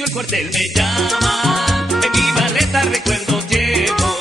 el cuartel me llama. En mi maleta recuerdo llevo.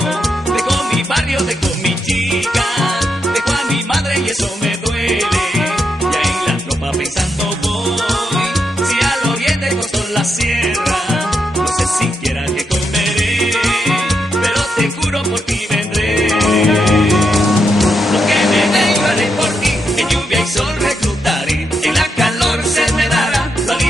Dejo mi barrio, dejo mi chica. Dejo a mi madre y eso me duele. Y ahí la tropa pensando.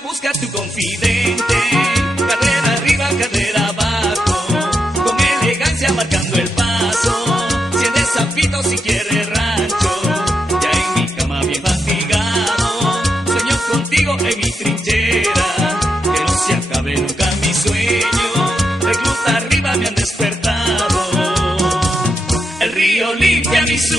busca, tu confidente. Carrera arriba, carrera abajo. Con elegancia marcando el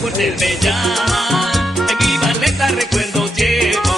18 por el Bellán. En mi maleta recuerdo llevo.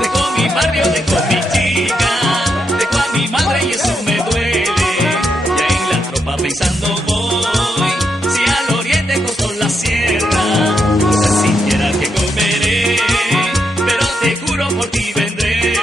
Dejo mi barrio, dejo mi chica. Dejo a mi madre y eso me duele. Ya en la tropa pensando voy. Si al oriente costó la sierra. No sé siquiera que comeré. Pero te juro por ti vendré.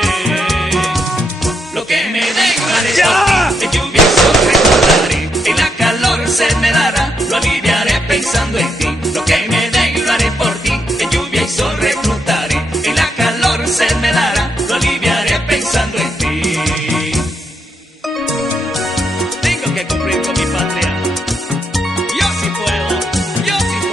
Lo que me deja de es lluvia recordaré. Y la calor se me dará. Lo aliviaré pensando en ti.